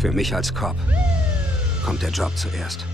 Für mich als Cop kommt der Job zuerst.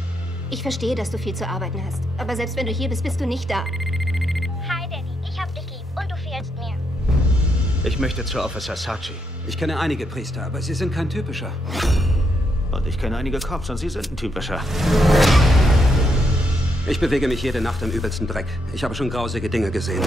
Ich verstehe, dass du viel zu arbeiten hast. Aber selbst wenn du hier bist, bist du nicht da. Hi, Daddy. Ich hab dich lieb und du fehlst mir. Ich möchte zu Officer Sachi. Ich kenne einige Priester, aber sie sind kein typischer. Und ich kenne einige Cops und sie sind ein typischer. Ich bewege mich jede Nacht im übelsten Dreck. Ich habe schon grausige Dinge gesehen.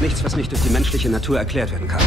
Nichts, was nicht durch die menschliche Natur erklärt werden kann.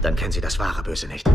Dann kennen Sie das wahre Böse nicht.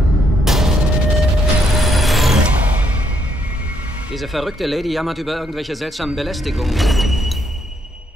Diese verrückte Lady jammert über irgendwelche seltsamen Belästigungen.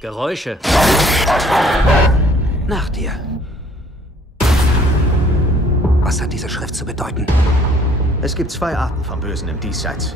Geräusche. Nach dir. Was hat diese Schrift zu bedeuten? Es gibt zwei Arten von Bösen im Diesseits.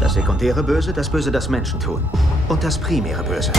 Das sekundäre Böse, das Böse, das Menschen tun. Und das primäre Böse.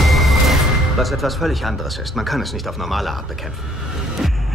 Was etwas völlig anderes ist. Man kann es nicht auf normale Art bekämpfen.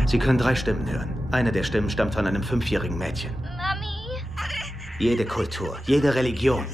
Sie können drei Stimmen hören. Eine der Stimmen stammt von einem fünfjährigen Mädchen. Mami? Jede Kultur, jede Religion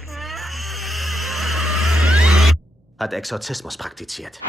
hat Exorzismus praktiziert.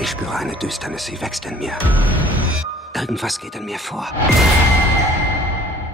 Ich spüre eine Düsternis, sie wächst in mir. Irgendwas geht in mir vor.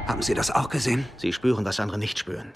Haben Sie das auch gesehen? Sie spüren, was andere nicht spüren.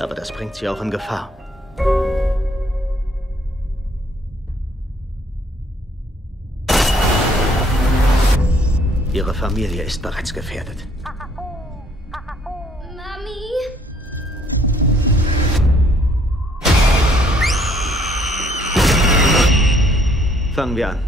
Aber das bringt sie auch in Gefahr. Ihre Familie ist bereits gefährdet. Mami? Fangen wir an.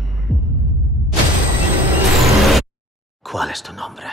¿Cuál es tu nombre?